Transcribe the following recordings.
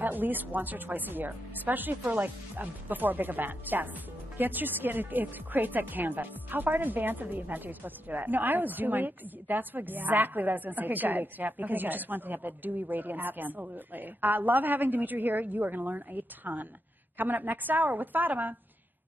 at least once or twice a year, especially for like um, before a big event. Yes. Gets your skin, it, it, creates that canvas. How far in advance of the event are you supposed to do it? No, I like always do my, weeks? that's what exactly yeah. what I was going to say, okay, two good. weeks, yeah, because okay, you good. just want to have that dewy, radiant Absolutely. skin. Absolutely. I uh, love having Dimitri here. You are going to learn a ton. Coming up next hour with Fatima,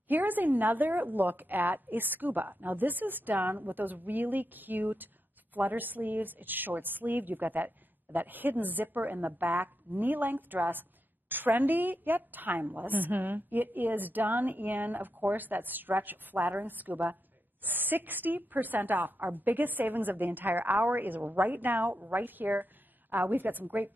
here's another look at a scuba. Now, this is done with those really cute flutter sleeves. It's short sleeved. You've got that, that hidden zipper in the back, knee length dress trendy yet timeless. Mm-hmm. It is done in, of course, that stretch flattering scuba. 60% off. Our biggest savings of the entire hour is right now, right here. Uh, we've got some great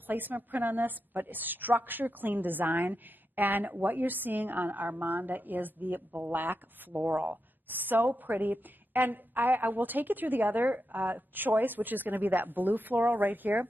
placement print on this, but structure clean design. And what you're seeing on Armanda is the black floral. So pretty. And I, I will take you through the other uh, choice, which is going to be that blue floral right here.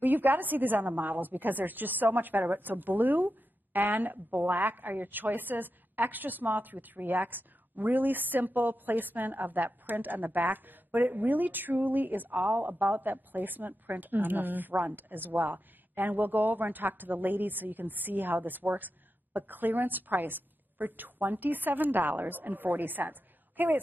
But you've got to see these on the models because there's just so much better. So blue and black are your choices. Extra small through 3X. Really simple placement of that print on the back. But it really truly is all about that placement print mm-hmm. on the mm-hmm. front as well. And we'll go over and talk to the ladies so you can see how this works. But clearance price for $27.40. Okay, wait,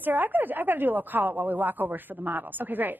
Sarah, I've got, to, I've got to do a little call out while we walk over for the models. Okay, great.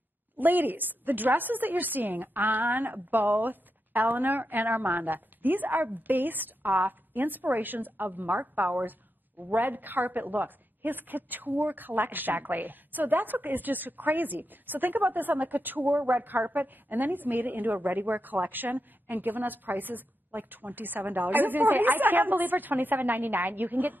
Ladies, the dresses that you're seeing on both Eleanor and Armanda, these are based off inspirations of Marc Bouwer's red carpet looks, his couture collection. Exactly. So that's what is just crazy. So think about this on the couture red carpet, and then he's made it into a ready-wear collection and given us prices like $27. I was to say, I can't believe for $27.99 you can get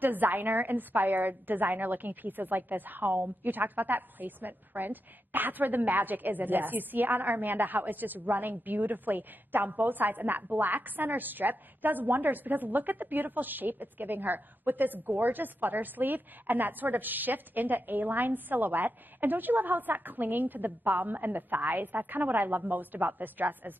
designer inspired, designer looking pieces like this home. You talked about that placement print. That's where the magic is in yes. this. You see on Armanda how it's just running beautifully down both sides. And that black center strip does wonders because look at the beautiful shape it's giving her with this gorgeous flutter sleeve and that sort of shift into A-line silhouette. And don't you love how it's not clinging to the bum and the thighs? That's kind of what I love most about this dress as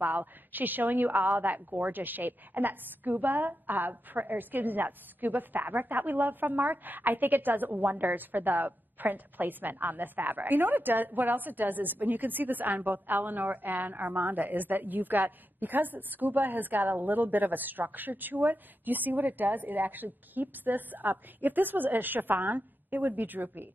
well. She's showing you all that gorgeous shape and that scuba, uh, or excuse me, that scuba fabric that we love from Marc. I think it does wonders for the print placement on this fabric. You know what it does? What else it does is, and you can see this on both Eleanor and Armanda, is that you've got because scuba has got a little bit of a structure to it. Do you see what it does? It actually keeps this up. If this was a chiffon, it would be droopy,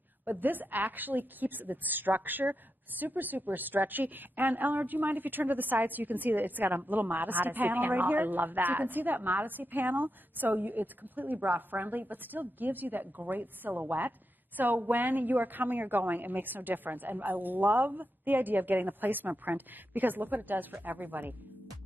but this actually keeps its structure super, super stretchy. And Eleanor, do you mind if you turn to the side so you can see that it's got a little modesty, modesty panel, panel, right here? I love that. So you can see that modesty panel. So you, it's completely bra friendly, but still gives you that great silhouette. So when you are coming or going, it makes no difference. And I love the idea of getting the placement print because look what it does for everybody.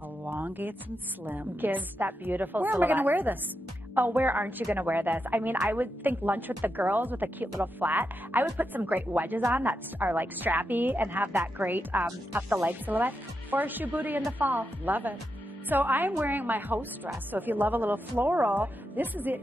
Elongates and slims. Gives that beautiful Where silhouette. are we going to wear this? Oh, where aren't you going to wear this? I mean, I would think lunch with the girls with a cute little flat. I would put some great wedges on that are like strappy and have that great um, up the leg silhouette. Or a shoe booty in the fall. Love it. So I'm wearing my host dress. So if you love a little floral, this is it.